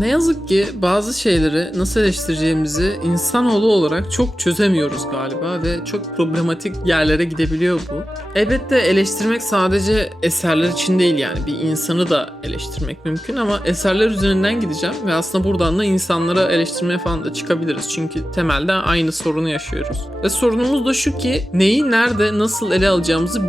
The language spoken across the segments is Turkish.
Ne yazık ki bazı şeyleri nasıl eleştireceğimizi insanoğlu olarak çok çözemiyoruz galiba ve çok problematik yerlere gidebiliyor bu. Elbette eleştirmek sadece eserler için değil yani bir insanı da eleştirmek mümkün ama eserler üzerinden gideceğim ve aslında buradan da insanlara eleştirmeye falan da çıkabiliriz. Çünkü temelde aynı sorunu yaşıyoruz. Ve sorunumuz da şu ki neyi nerede nasıl ele alacağımızı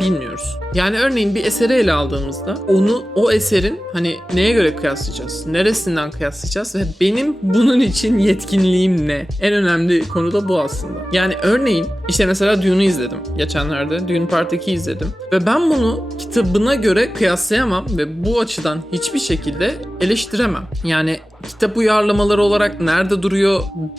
bilmiyoruz. Yani örneğin bir eseri ele aldığımızda onu o eserin hani neye göre kıyaslayacağız? Neresinden kıyaslayacağız ve benim bunun için yetkinliğim ne? En önemli konu da bu aslında. Yani örneğin işte mesela Dune'u izledim geçenlerde. Dune Part 2 izledim. Ve ben bunu kitabına göre kıyaslayamam ve bu açıdan hiçbir şekilde eleştiremem. Yani kitap uyarlamaları olarak nerede duruyor?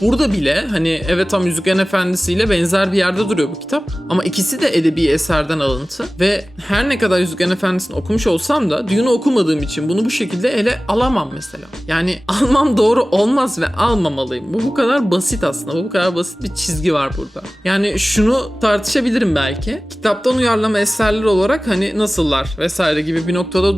Burada bile hani evet tam Yüzüklerin Efendisi ile benzer bir yerde duruyor bu kitap. Ama ikisi de edebi eserden alıntı. Ve her ne kadar Yüzüklerin Efendisi'ni okumuş olsam da Dune'u okumadığım için bunu bu şekilde ele alamam mesela. Yani almam doğru olmaz ve almamalıyım. Bu bu kadar basit aslında. Bu bu kadar basit bir çizgi var burada. Yani şunu tartışabilirim belki. Kitaptan uyarlama eserler olarak hani nasıllar vesaire gibi bir noktada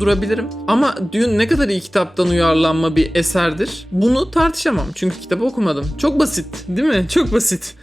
durabilirim. Ama Dune ne kadar iyi kitaptan uyarlanma bir eserdir bunu tartışamam. Çünkü kitabı okumadım. Çok basit değil mi? Çok basit.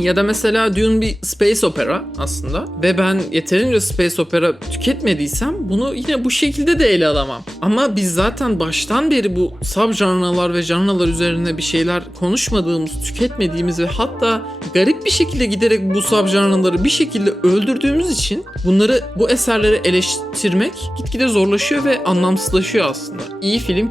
Ya da mesela Dune bir space opera aslında ve ben yeterince space opera tüketmediysem bunu yine bu şekilde de ele alamam. Ama biz zaten baştan beri bu subjanralar ve janralar üzerine bir şeyler konuşmadığımız, tüketmediğimiz ve hatta garip bir şekilde giderek bu subjanraları bir şekilde öldürdüğümüz için bunları bu eserleri eleştirmek gitgide zorlaşıyor ve anlamsızlaşıyor aslında. İyi film,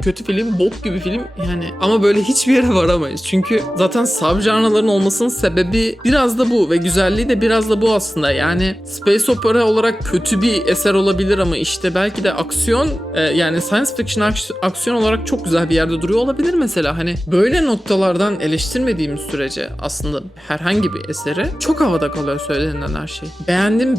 kötü film, bok gibi film yani ama böyle hiçbir yere varamayız. Çünkü zaten subjanraların olmasının sebebi biraz da bu ve güzelliği de biraz da bu aslında. Yani space opera olarak kötü bir eser olabilir ama işte belki de aksiyon e, yani science fiction aks- aksiyon olarak çok güzel bir yerde duruyor olabilir mesela. Hani böyle noktalardan eleştirmediğimiz sürece aslında herhangi bir eseri çok havada kalıyor söylenilen her şey. Beğendim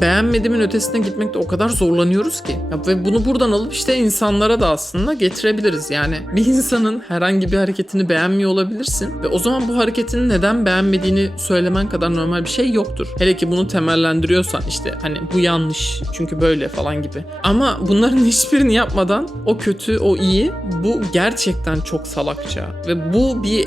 beğenmediğimin ötesine gitmekte o kadar zorlanıyoruz ki. Ya ve bunu buradan alıp işte insanlara da aslında getirebiliriz. Yani bir insanın herhangi bir hareketini beğenmiyor olabilirsin ve o zaman bu hareketini neden beğenmediğini söylemen kadar normal bir şey yoktur. Hele ki bunu temellendiriyorsan işte hani bu yanlış çünkü böyle falan gibi. Ama bunların hiçbirini yapmadan o kötü o iyi bu gerçekten çok salakça ve bu bir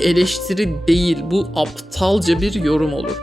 eleştiri değil bu aptalca bir yorum olur.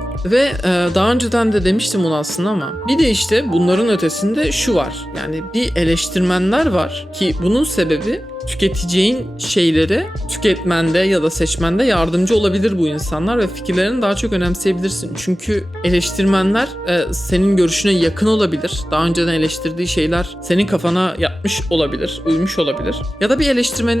Ve e, daha önceden de demiştim bunu aslında ama bir de işte bunların ötesinde şu var. Yani bir eleştirmenler var ki bunun sebebi tüketeceğin şeyleri tüketmende ya da seçmende yardımcı olabilir bu insanlar ve fikirlerini daha çok önemseyebilirsin. Çünkü eleştirmenler e, senin görüşüne yakın olabilir. Daha önceden eleştirdiği şeyler senin kafana yatmış olabilir, uymuş olabilir. Ya da bir eleştirmen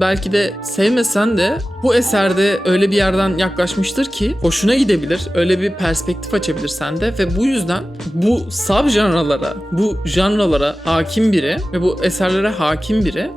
belki de sevmesen de bu eserde öyle bir yerden yaklaşmıştır ki hoşuna gidebilir. Öyle bir perspektif açabilir sende ve bu yüzden bu sub janralara, bu janralara hakim biri ve bu eserlere hakim biri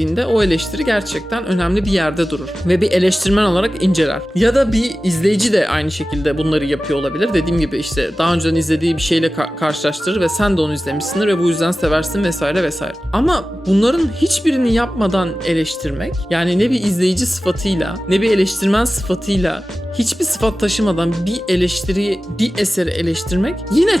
eleştirdiğinde o eleştiri gerçekten önemli bir yerde durur ve bir eleştirmen olarak inceler. Ya da bir izleyici de aynı şekilde bunları yapıyor olabilir. Dediğim gibi işte daha önceden izlediği bir şeyle ka- karşılaştırır ve sen de onu izlemişsindir ve bu yüzden seversin vesaire vesaire. Ama bunların hiçbirini yapmadan eleştirmek yani ne bir izleyici sıfatıyla ne bir eleştirmen sıfatıyla hiçbir sıfat taşımadan bir eleştiriyi, bir eseri eleştirmek yine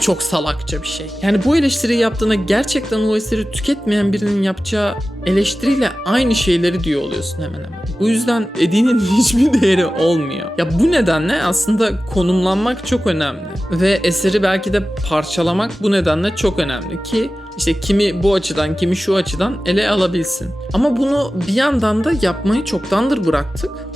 çok salakça bir şey. Yani bu eleştiriyi yaptığında gerçekten o eseri tüketmeyen birinin yapacağı eleştiriyle aynı şeyleri diyor oluyorsun hemen hemen. Bu yüzden Eddie'nin hiçbir değeri olmuyor. Ya bu nedenle aslında konumlanmak çok önemli. Ve eseri belki de parçalamak bu nedenle çok önemli ki işte kimi bu açıdan kimi şu açıdan ele alabilsin. Ama bunu bir yandan da yapmayı çoktandır bıraktık.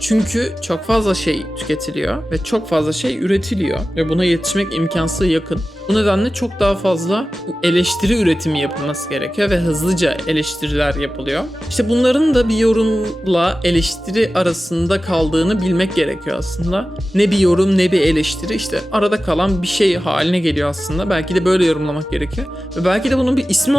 Çünkü çok fazla şey tüketiliyor ve çok fazla şey üretiliyor ve buna yetişmek imkansız yakın. Bu nedenle çok daha fazla eleştiri üretimi yapılması gerekiyor ve hızlıca eleştiriler yapılıyor. İşte bunların da bir yorumla eleştiri arasında kaldığını bilmek gerekiyor aslında. Ne bir yorum ne bir eleştiri işte arada kalan bir şey haline geliyor aslında. Belki de böyle yorumlamak gerekiyor. Ve belki de bunun bir ismi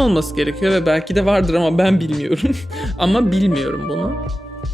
olması gerekiyor ve belki de vardır ama ben bilmiyorum. ama bilmiyorum bunu.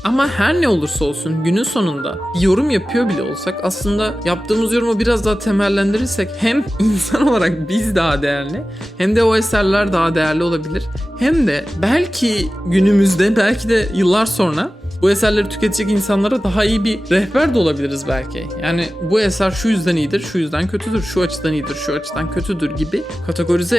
Ama her ne olursa olsun günün sonunda bir yorum yapıyor bile olsak aslında yaptığımız yorumu biraz daha temellendirirsek hem insan olarak biz daha değerli hem de o eserler daha değerli olabilir. Hem de belki günümüzde belki de yıllar sonra Bu eserleri tüketecek insanlara daha iyi bir rehber de olabiliriz belki. Yani bu eser şu yüzden iyidir, şu yüzden kötüdür, şu açıdan iyidir, şu açıdan kötüdür gibi kategorize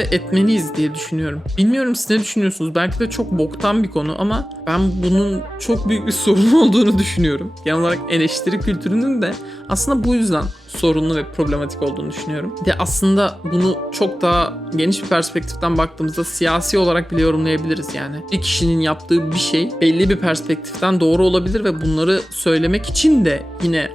etmeliyiz diye düşünüyorum. Bilmiyorum siz ne düşünüyorsunuz? Belki de çok boktan bir konu ama ben bunun çok büyük bir sorun olduğunu düşünüyorum. Genel olarak eleştiri kültürünün de aslında bu yüzden sorunlu ve problematik olduğunu düşünüyorum. Ve aslında bunu çok daha geniş bir perspektiften baktığımızda siyasi olarak bile yorumlayabiliriz yani. Bir kişinin yaptığı bir şey belli bir perspektiften doğru olabilir ve bunları söylemek için de yine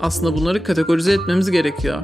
aslında bunları kategorize etmemiz gerekiyor.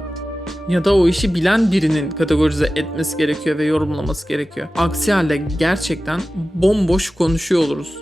Ya da o işi bilen birinin kategorize etmesi gerekiyor ve yorumlaması gerekiyor. Aksi halde gerçekten bomboş konuşuyor oluruz.